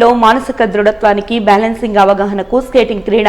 లో మానసిక దృఢత్వానికి బ్యాలెన్సింగ్ అవగాహనకు స్కేటింగ్ క్రీడ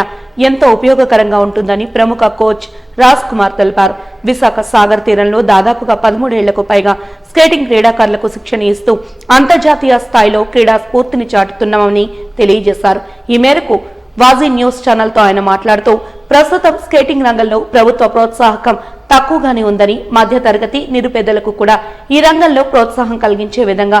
ఎంతో ఉపయోగకరంగా ఉంటుందని ప్రముఖ కోచ్ రాజ్ కుమార్ తెలిపారు. విశాఖ సాగర్ తీరంలో దాదాపుగా పదమూడేళ్ళకు పైగా స్కేటింగ్ క్రీడాకారులకు శిక్షణ ఇస్తూ అంతర్జాతీయ స్థాయిలో క్రీడా స్ఫూర్తిని చాటుతున్నామని తెలియజేశారు. ఈ మేరకు వాజీ న్యూస్ ఛానల్తో ఆయన మాట్లాడుతూ ప్రస్తుతం స్కేటింగ్ రంగంలో ప్రభుత్వ ప్రోత్సాహకం తక్కువగానే ఉందని మధ్యతరగతి నిరుపేదలకు కూడా ఈ రంగంలో ప్రోత్సాహం కలిగించే విధంగా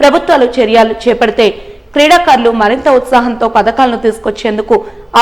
ప్రభుత్వాలు చర్యలు చేపడితే క్రీడాకారులు మరింత ఉత్సాహంతో పథకాలను తీసుకొచ్చేందుకు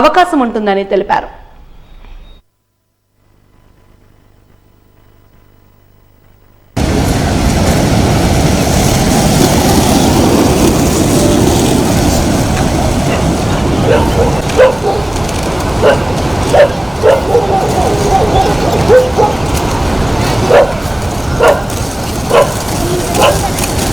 అవకాశం ఉంటుందని తెలిపారు.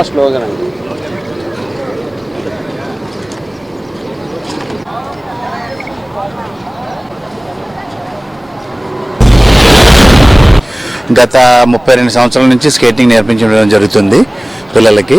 అలా స్లోగన్ అండి. గత ముప్పై రెండు సంవత్సరాల నుంచి స్కేటింగ్ నేర్పించడం జరుగుతుంది పిల్లలకి.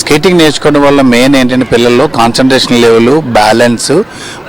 స్కేటింగ్ నేర్చుకోవడం వల్ల మెయిన్ ఏంటంటే పిల్లల్లో కాన్సన్ట్రేషన్ లెవెల్ బ్యాలెన్స్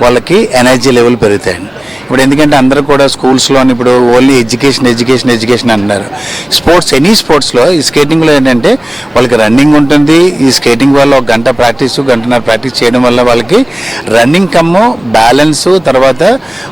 వాళ్ళకి ఎనర్జీ లెవెల్ పెరుగుతాయండి. ఇప్పుడు ఎందుకంటే అందరూ కూడా స్కూల్స్లో ఇప్పుడు ఓన్లీ ఎడ్యుకేషన్ ఎడ్యుకేషన్ ఎడ్యుకేషన్ అంటున్నారు. స్పోర్ట్స్ ఎనీ స్పోర్ట్స్లో ఈ స్కేటింగ్లో ఏంటంటే వాళ్ళకి రన్నింగ్ ఉంటుంది. ఈ స్కేటింగ్ వల్ల ఒక గంట ప్రాక్టీస్ గంటన్నర ప్రాక్టీస్ చేయడం వల్ల వాళ్ళకి రన్నింగ్ కమ్ము బ్యాలెన్స్ తర్వాత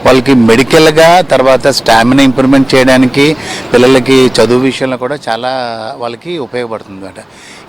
వాళ్ళకి మెడికల్గా తర్వాత స్టామినా ఇంప్రూవ్మెంట్ చేయడానికి పిల్లలకి చదువు విషయంలో కూడా చాలా వాళ్ళకి ఉపయోగపడుతుంది అనమాట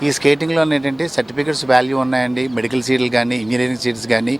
ఈ స్కేటింగ్లో ఏంటంటే సర్టిఫికెట్స్ వాల్యూ ఉన్నాయండి. మెడికల్ సీట్లు కానీ ఇంజనీరింగ్ సీట్స్ కానీ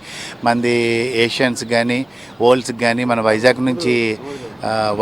మనది ఏషియన్స్ కానీ ఓల్డ్స్కి కానీ మన వైజాగ్ నుంచి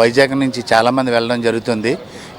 వైజాగ్ నుంచి చాలామంది వెళ్ళడం జరుగుతుంది.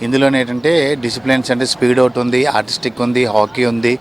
ఇందులో ఏంటంటే డిసిప్లిన్స్ అంటే స్పీడ్ అవుట్ ఉంది ఆర్టిస్టిక్ ఉంది హాకీ ఉంది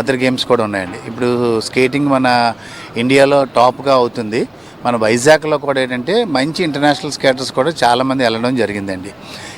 అదర్ గేమ్స్ కూడా ఉన్నాయండి. ఇప్పుడు స్కేటింగ్ మన ఇండియాలో టాప్గా అవుతుంది. మన వైజాగ్లో కూడా ఏంటంటే మంచి ఇంటర్నేషనల్ స్కేటర్స్ కూడా చాలామంది వెళ్ళడం జరిగిందండి.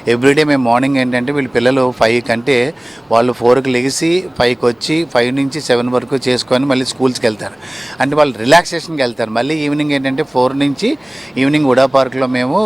ఎవ్రీడే మేము మార్నింగ్ ఏంటంటే వీళ్ళు పిల్లలు ఫైవ్ కంటే వాళ్ళు ఫోర్కి లెగిసి ఫైవ్కి వచ్చి ఫైవ్ నుంచి సెవెన్ వరకు చేసుకొని మళ్ళీ స్కూల్స్కి వెళ్తారు. అంటే వాళ్ళు రిలాక్సేషన్కి వెళ్తారు. మళ్ళీ ఈవినింగ్ ఏంటంటే ఫోర్ నుంచి ఈవినింగ్ ఉడా పార్క్లో మేము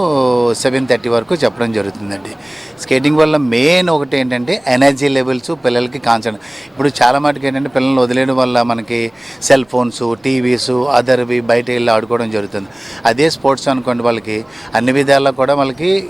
సెవెన్ థర్టీ వరకు చెప్పడం జరుగుతుందండి. స్కేటింగ్ వల్ల మెయిన్ ఒకటి ఏంటంటే ఎనర్జీ లెవెల్స్ పిల్లలకి కాన్సన్ ఇప్పుడు చాలా మటుకు ఏంటంటే పిల్లల్ని వదిలేయడం వల్ల మనకి సెల్ ఫోన్స్ టీవీస్ అదర్వి బయట వెళ్ళి ఆడుకోవడం జరుగుతుంది. అదే స్పోర్ట్స్ అనుకోండి వాళ్ళకి. అన్ని విధాల్లో కూడా వాళ్ళకి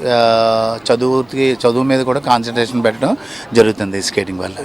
చదువు చదువుకి చదువు మీద కూడా కాన్సన్ట్రేషన్ పెట్టడం జరుగుతుంది స్కేటింగ్ వల్ల.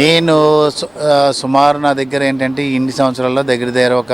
నేను సుమారు నా దగ్గర ఏంటంటే ఇన్ని సంవత్సరాల్లో దగ్గర దగ్గర ఒక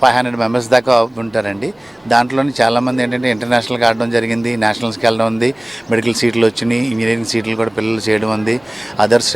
ఫైవ్ హండ్రెడ్ మెంబర్స్ దాకా ఉంటారండి. దాంట్లోని చాలామంది ఏంటంటే ఇంటర్నేషనల్కి ఆడడం జరిగింది నేషనల్స్కి వెళ్ళడం ఉంది మెడికల్ సీట్లు వచ్చినాయి ఇంజనీరింగ్ సీట్లు కూడా పిల్లలు చేయడం ఉంది అదర్స్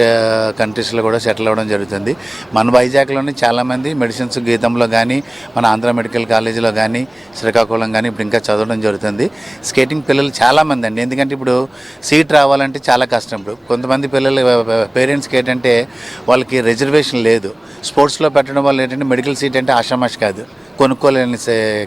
కంట్రీస్లో కూడా సెటిల్ అవ్వడం జరుగుతుంది. మన వైజాగ్లోని చాలామంది మెడిసిన్స్ గీతంలో కానీ మన ఆంధ్ర మెడికల్ కాలేజీలో కానీ శ్రీకాకుళం కానీ ఇప్పుడు ఇంకా చదవడం జరుగుతుంది. స్కేటింగ్ పిల్లలు చాలామంది అండి ఎందుకంటే ఇప్పుడు సీట్ రావాలంటే చాలా కష్టం. ఇప్పుడు కొంతమంది పిల్లలు పేరెంట్స్కి ఏంటంటే వాళ్ళకి రిజర్వేషన్ లేదు. స్పోర్ట్స్లో పెట్టడం వల్ల ఏంటంటే మెడికల్ సీట్ అంటే ఆషామాష్ కాదు. కొనుక్కోలేని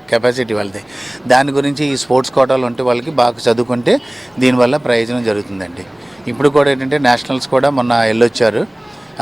కెపాసిటీ వాళ్ళది. దాని గురించి ఈ స్పోర్ట్స్ కోటాలు ఉంటే వాళ్ళకి బాగా చదువుకుంటే దీనివల్ల ప్రయోజనం జరుగుతుందండి. ఇప్పుడు కూడా ఏంటంటే నేషనల్స్ కూడా మొన్న వెళ్ళొచ్చారు.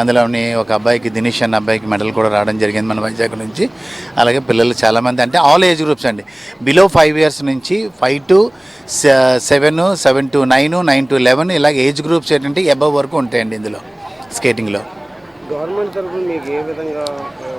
అందులోని ఒక అబ్బాయికి దినేష్ అన్న అబ్బాయికి మెడల్ కూడా రావడం జరిగింది మన వైజాగ్ నుంచి. అలాగే పిల్లలు చాలామంది అంటే ఆల్ ఏజ్ గ్రూప్స్ అండి. బిలో ఫైవ్ ఇయర్స్ నుంచి five to seven seven to nine nine to eleven ఇలాగ ఏజ్ గ్రూప్స్ ఏంటంటే ఎబవ్ వరకు ఉంటాయండి ఇందులో స్కేటింగ్లో. గవర్నమెంట్ తరఫున మీకు ఏ విధంగా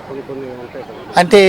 కొన్ని కొన్ని ఉంటాయి అంటే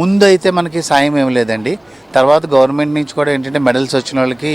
ముందు అయితే మనకి సాయం ఏం లేదండి. తర్వాత గవర్నమెంట్ నుంచి కూడా ఏంటంటే మెడల్స్ వచ్చిన వాళ్ళకి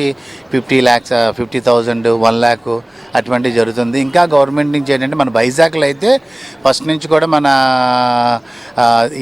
fifty lakhs fifty thousand one lakh అటువంటివి జరుగుతుంది. ఇంకా గవర్నమెంట్ నుంచి ఏంటంటే మన వైజాగ్లో అయితే ఫస్ట్ నుంచి కూడా మన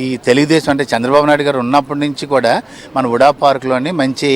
ఈ తెలుగుదేశం అంటే చంద్రబాబు నాయుడు గారు ఉన్నప్పటి నుంచి కూడా మన ఉడా పార్క్లోని మంచి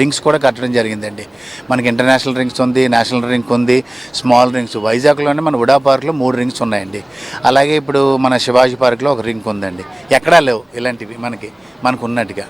రింగ్స్ కూడా కట్టడం జరిగిందండి. మనకి ఇంటర్నేషనల్ రింగ్స్ ఉంది నేషనల్ రింగ్ ఉంది స్మాల్ రింగ్స్. వైజాగ్లోనే మన ఉడా పార్క్లో మూడు రింగ్స్ ఉన్నాయండి అలాగే ఇప్పుడు మన శివాజీ పార్క్లో ఒక రింగ్ ఉందండి. ఎక్కడా లేవు ఇలాంటివి మనకి మనకు ఉన్నట్టుగా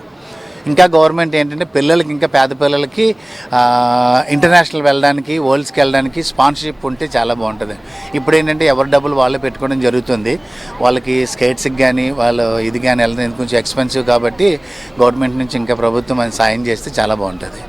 ఇంకా గవర్నమెంట్ ఏంటంటే పిల్లలకి ఇంకా పేద పిల్లలకి ఇంటర్నేషనల్ వెళ్ళడానికి వరల్డ్స్కి వెళ్ళడానికి స్పాన్సర్షిప్ ఉంటే చాలా బాగుంటుంది. ఇప్పుడు ఏంటంటే ఎవరి డబ్బులు వాళ్ళే పెట్టుకోవడం జరుగుతుంది. వాళ్ళకి స్కేట్స్కి కానీ వాళ్ళు ఇది కానీ వెళ్ళడం కొంచెం ఎక్స్పెన్సివ్ కాబట్టి గవర్నమెంట్ నుంచి ఇంకా ప్రభుత్వం అది సాయం చేస్తే చాలా బాగుంటుంది.